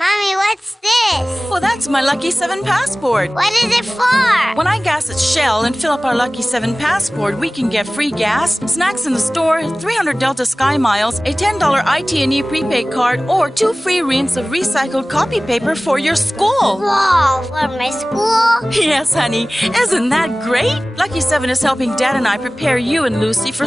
Mommy, what's this? Well, that's my Lucky 7 passport. What is it for? When I gas at Shell and fill up our Lucky 7 passport, we can get free gas, snacks in the store, 300 Delta Sky Miles, a $10 IT&E prepaid card, or two free reams of recycled copy paper for your school. Wow, for my school? Yes, honey. Isn't that great? Lucky 7 is helping Dad and I prepare you and Lucy for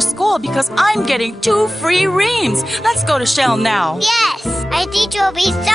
school because I'm getting two free reams. Let's go to Shell now. Yes, my teacher will be so?